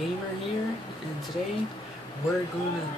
Gamer here, and today we're gonna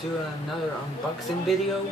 do another unboxing video.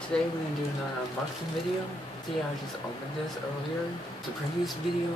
Today we're gonna do another unboxing video. See, I just opened this earlier. The previous video,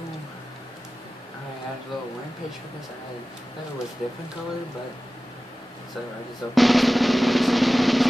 I had a little rampage because I had, thought it was different color, but so I just opened It's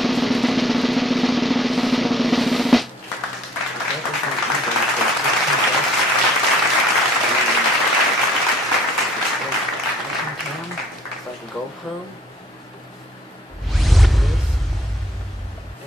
GoPro.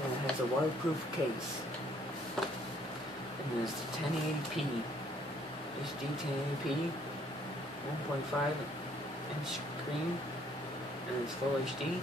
And it has a waterproof case. And it's 1080p. HD 1080p. 1.5 inch screen. And it's full HD.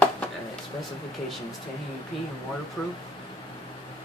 And uh, its specifications 1080p and waterproof.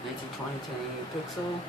1920 1080 pixel.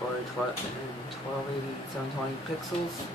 Or 12, and 1280 720 pixels.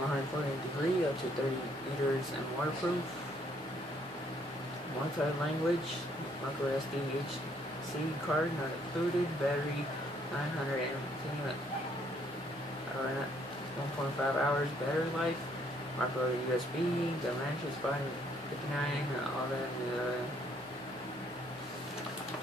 140 degree up to 30 meters and waterproof. Multi-language, micro SD HC card not included, battery 900 mAh, or 1.5 hours battery life, micro USB, is 559, all that. Uh,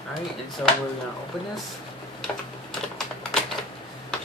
Alright, and so we're gonna open this.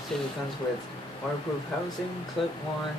So it comes with waterproof housing, clip one,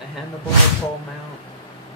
a handlebar pole mount,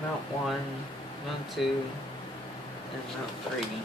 mount one, mount two, and mount three,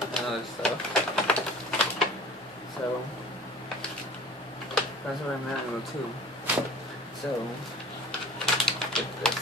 and other stuff. So, that's what I'm manual too. So, get this.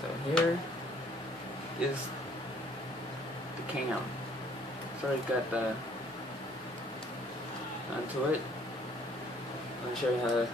So here is the cam. So I got the onto it. I'm gonna show you how to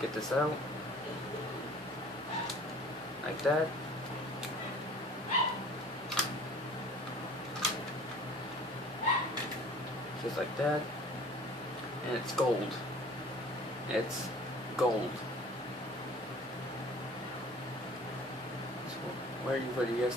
get this out. Like that. Just like that. And it's gold. It's gold. So where you put your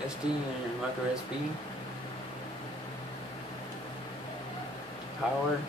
SD and your micro USB. Power.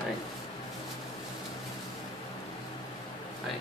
Right. Right.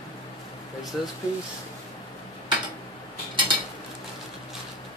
There's this piece.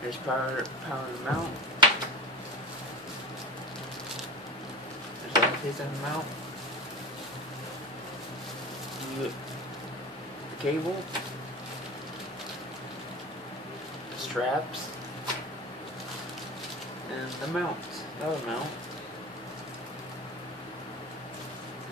There's power power to mount. There's that piece in the mount. The cable. The straps. And the mount. The other mount.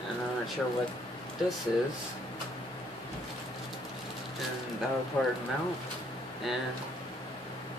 and I'm not sure what this is. And that was part mount, and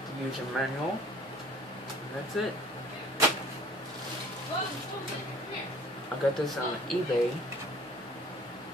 the user manual. And that's it. I got this on eBay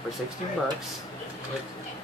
for 16 bucks, with,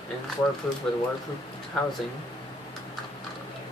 and waterproof with waterproof housing.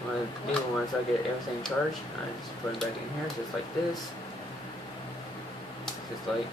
Even once I get everything charged, I just put it back in here, just like this. Just like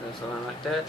So something like that.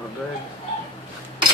All good.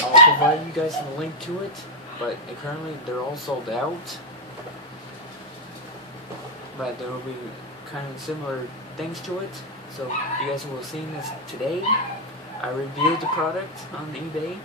I'll provide you guys a link to it, but currently they're all sold out. But there will be kind of similar things to it. So you guys will see this today. I reviewed the product on eBay.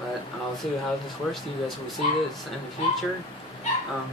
But I'll see how this works. You guys will see this in the future. Um,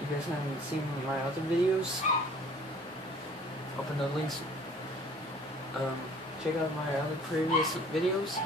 you guys haven't seen my other videos open the links. Um, check out my other previous videos.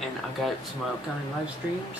And I got some upcoming live streams.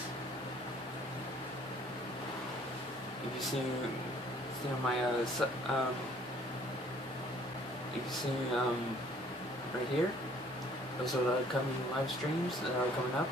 If you see, see my, uh, um, you can see, um, right here. Those are the upcoming live streams that are coming up.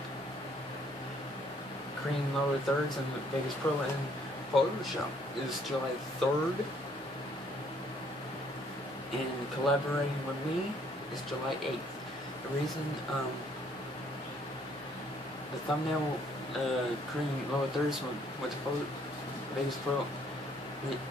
Cream Lower Thirds and Vegas Pro and Photoshop is July 3rd and collaborating with me is July 8th. The reason, um, the thumbnail, uh, creating lower thirds with, with Vegas Pro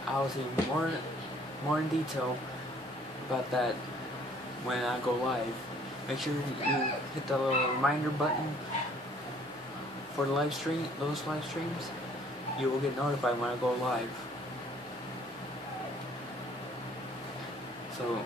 I'll see more, more in detail about that when I go live. Make sure you hit the little reminder button for the live stream, those live streams. You will get notified when I go live. So,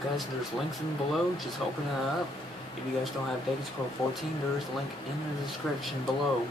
guys, there's links in below. Just open it up. If you guys don't have Vegas Pro 14, there's a link in the description below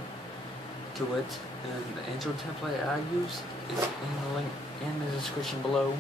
to it. And the intro template I use is in the link in the description below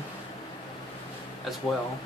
as well.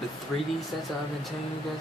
The 3D sets I've been telling you guys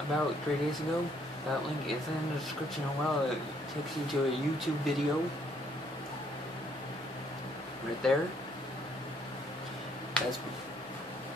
about three days ago, that link is in the description as well. It takes you to a YouTube video right there. That's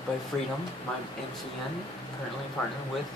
by Freedom, my MCN, currently partnered with.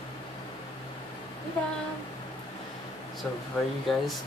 So for you guys,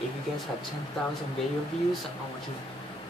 if you guys have 10,000 video views, I want you,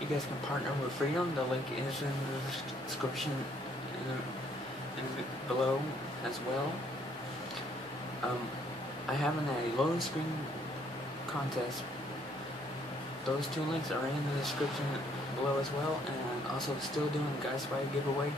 you guys can partner with Freedom. The link is in the description in, in below as well. Um, I have an, a loading screen contest. Those two links are in the description below as well, and I'm also still doing Guys Spy giveaway.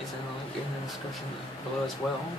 Is in the link in the description below as well.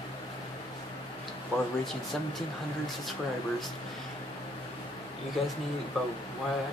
For reaching 1,700 subscribers, you guys need about why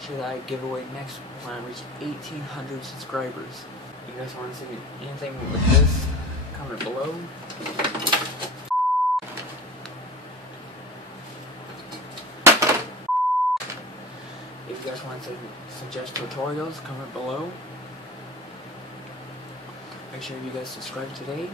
should I give away next when I reach 1,800 subscribers. You guys want to see anything with this? Comment below. If you guys want to suggest tutorials, comment below. Make sure you guys subscribe today.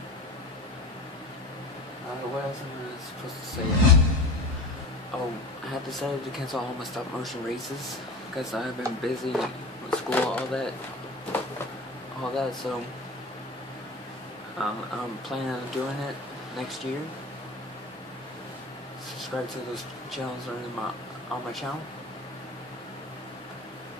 Uh, what else am I supposed to say? Oh, I have decided to cancel all my stop motion races because I've been busy with school, all that, all that. So um, I'm planning on doing it next year. Subscribe to those channels on my on my channel.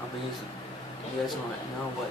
I'll be using. You guys want to know what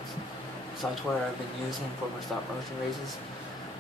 software I've been using for my stop motion races?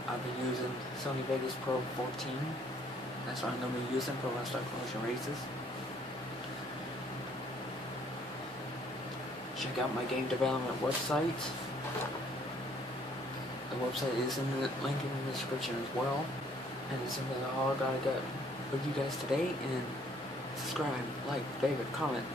I've been using Sony Vegas Pro 14. That's what I'm going to be using for my stop motion races. Check out my game development website. The website is in the link in the description as well. And it's all I gotta get with you guys today. And subscribe, like, favorite, comment.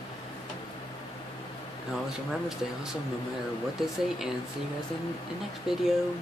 And always remember, stay awesome no matter what they say. And see you guys in the next video.